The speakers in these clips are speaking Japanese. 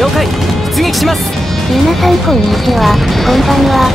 了解出撃します皆さんこんにちは、こんばんは。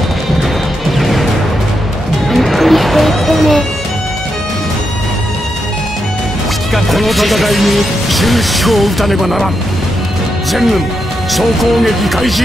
ゆっくりしていってね。この戦いに終止符を打たねばならん全軍総攻撃開始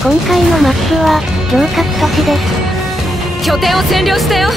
今回のマップは、城郭都市です。拠点を占領したよ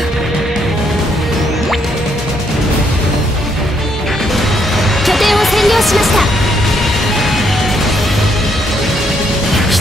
拠点を占領しました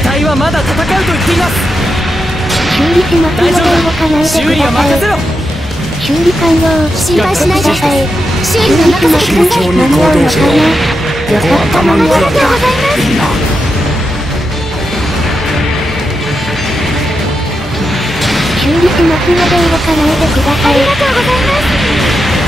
機体はまだ戦うと言っています修理しますので大丈動かないで夫だ修理はくだ任せろさい。修理完了。心配しないでください。修修理理にします。任せ間に合うのか行動しろなよかったここは我慢間に合った強くだみんな修理しますので動かないでください。ありがとうございます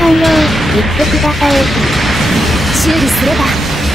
完了。言ってください。修理すれば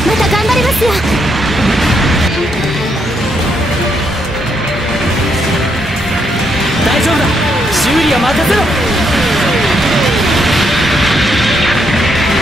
また頑張れますよ大丈夫。だ修理は任せろ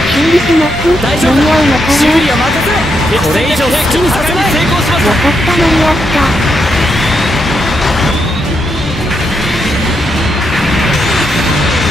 修理します。大丈夫。間に合うのだかな修理は任せろこれ以上好きにさせない成功しまよかった間に合った。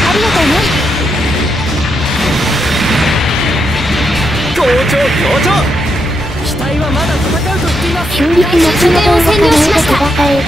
ありがとうね校長校長機体はまだ戦うと言っています。修理しますので動かないでください。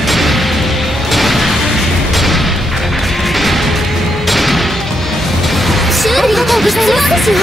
修理が必要ですよ。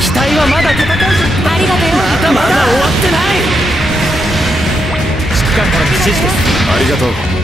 機体はまだ戦うとありがとうよまだまだ終わってない。指揮官からの指示です。ありがとう。押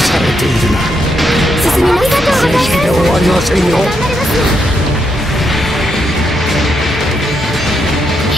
されているな進みますありがとうございますで終わりませんよ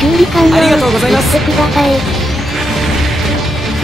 修理完了。ありがとうございます言ってください。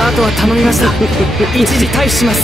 あとは頼みました 一時退避します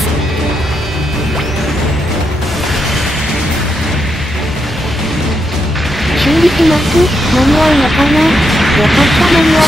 修理します。間に合うのかなよかった間に合っ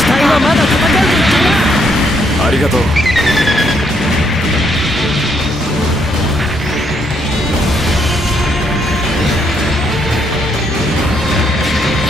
た。ありがとう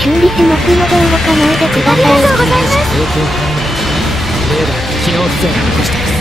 修理しますので動かないでください。ありがとうございます。影響範囲レーダー機能不全を起こしてます。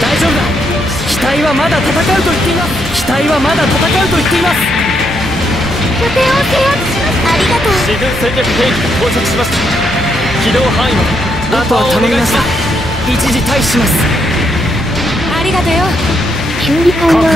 大丈夫だ機体はまだ戦うと言っています。機体はまだ戦うと言っています。拠点を制圧しますありがとう自軍戦略兵器が到着しました機動範囲まであとは頼みました一時退避します。ありがとうよ修理完了。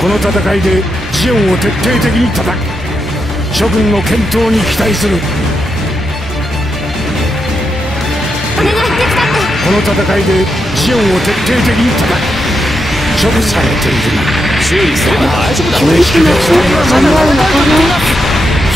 この戦いでジオンを徹底的に叩く。諸軍の健闘に期待する。お願い手伝ってこの戦いでジオンを徹底的に叩く。処分されている。な修理すれば大丈夫だ修理します。間に合うのかな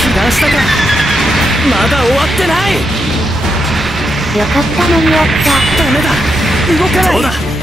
被弾したか。まだ終わってない。よかった間に合った。ダメだ。動かない。そうだ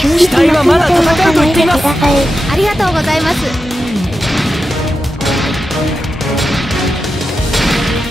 丈夫だ修理しますので動かないでください。ありがとうございます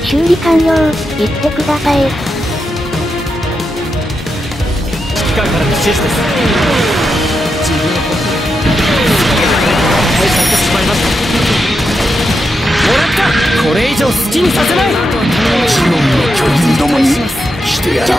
修理完了。言ってください。指揮官からの指示です自分を破壊されてしまいましたもらったこれ以上好きにさせないジオンの巨人どもにしてやる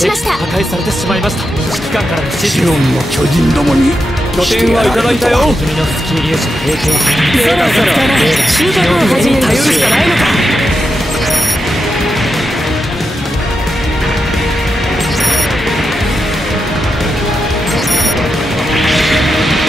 しました。破壊されてしまいました。指揮官からの指示ジオンの巨人どもに拠点はいただいたよ。君のスキー粒子の影響レーダーが使えない収穫の端に頼る。しかないのか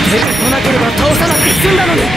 手が来なければ倒さなくて済んだのに。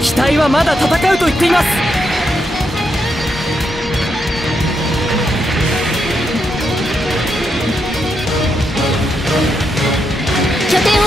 機体はまだ戦うと言っています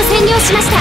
占領しました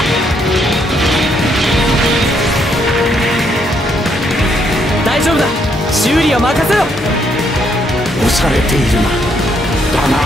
大丈夫だ修理は任せろ押されているなだが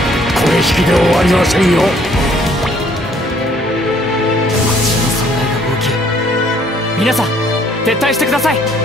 声引きで終わりませんよ町の損害が大きい皆さん撤退してください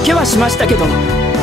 負けはしましたけど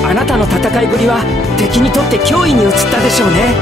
あなたの戦いぶりは敵にとって脅威に移ったでしょうね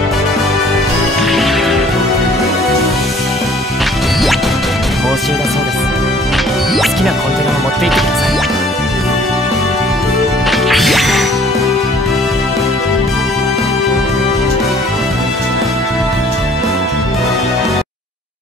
報酬だそうです好きなコンテナを持って行ってください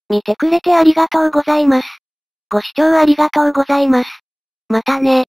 見てくれてありがとうございます。ご視聴ありがとうございます。またね。